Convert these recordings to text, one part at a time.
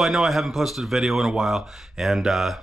I know I haven't posted a video in a while, and uh,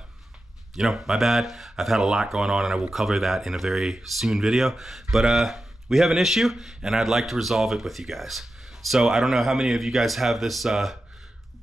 you know, my bad. I've had a lot going on, and I will cover that in a very soon video. But uh, we have an issue, and I'd like to resolve it with you guys. So I don't know how many of you guys have this uh,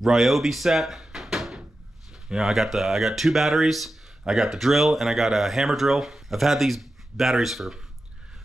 Ryobi set. You know, I got the I got two batteries. I got the drill, and I got a hammer drill. I've had these batteries for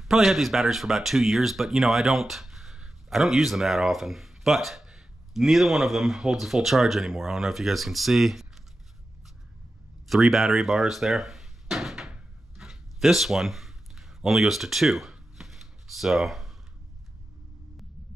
probably had these batteries for about two years, but you know, I don't I don't use them that often. But neither one of them holds a full charge anymore. I don't know if you guys can see. Three battery bars there. This one only goes to two. So,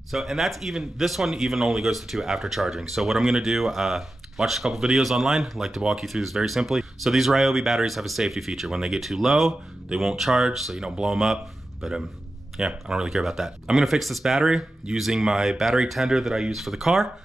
so, and that's even, this one even only goes to two after charging. So what I'm gonna do, uh, watch a couple videos online. I like to walk you through this very simply. So these Ryobi batteries have a safety feature. When they get too low, they won't charge, so you don't blow them up. But um, yeah, I don't really care about that. I'm gonna fix this battery using my battery tender that I use for the car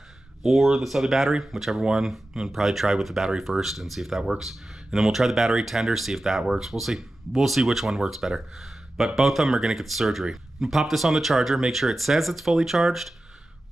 or this other battery, whichever one. I'll probably try with the battery first and see if that works. And then we'll try the battery tender, see if that works. We'll see. We'll see which one works better. But both of them are gonna get surgery. Pop this on the charger, make sure it says it's fully charged.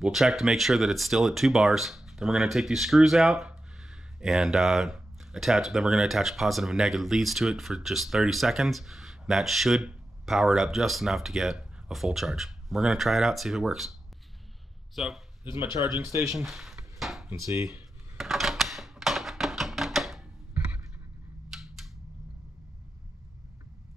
We'll check to make sure that it's still at two bars. Then we're gonna take these screws out and uh, attach, then we're gonna attach positive and negative leads to it for just 30 seconds. That should power it up just enough to get a full charge. We're gonna try it out, see if it works. So this is my charging station. You can see.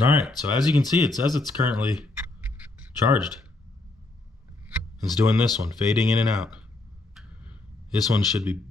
All right, so as you can see, it says it's currently charged. It's doing this one, fading in and out. This one should be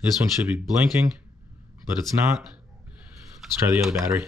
this one should be blinking, but it's not. Let's try the other battery.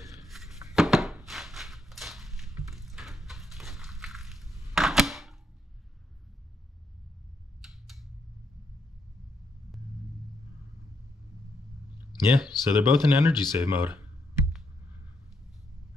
Yeah, so they're both in energy save mode.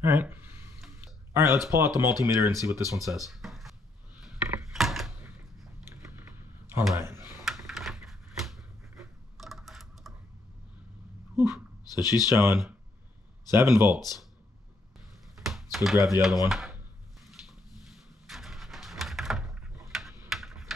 All right. All right, let's pull out the multimeter and see what this one says. All right. Whew. So she's showing seven volts. Let's go grab the other one.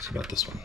See about this one.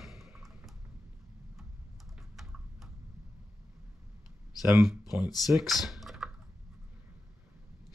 7.6,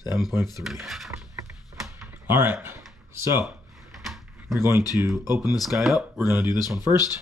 7.3. All right, so we're going to open this guy up. We're gonna do this one first.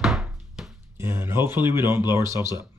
And hopefully we don't blow ourselves up.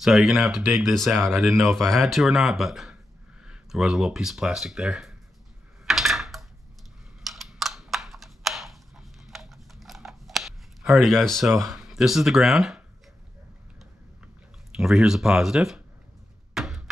So you're gonna have to dig this out. I didn't know if I had to or not, but there was a little piece of plastic there. Alrighty guys, so this is the ground. Over here's the positive.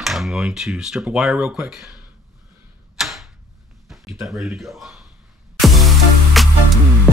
I'm going to strip a wire real quick. Get that ready to go. Try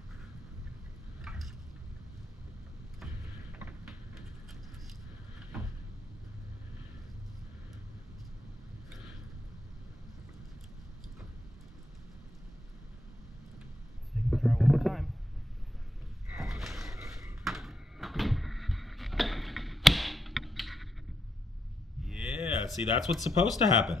See, that's what's supposed to happen.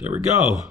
There we go.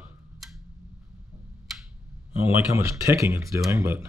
I don't like how much ticking it's doing, but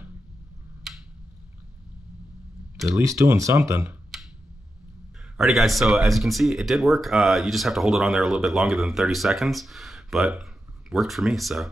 it's at least doing something. Alrighty guys, so as you can see, it did work. Uh, you just have to hold it on there a little bit longer than 30 seconds, but worked for me, so.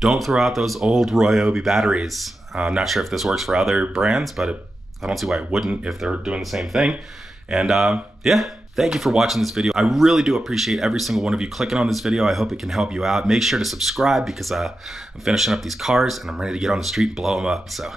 Don't throw out those old Ryobi batteries. Uh, I'm not sure if this works for other brands, but it, I don't see why it wouldn't if they're doing the same thing. And uh, yeah, thank you for watching this video. I really do appreciate every single one of you clicking on this video. I hope it can help you out. Make sure to subscribe because uh, I'm finishing up these cars and I'm ready to get on the street and blow them up. So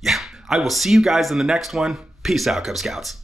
yeah, I will see you guys in the next one. Peace out, Cub Scouts.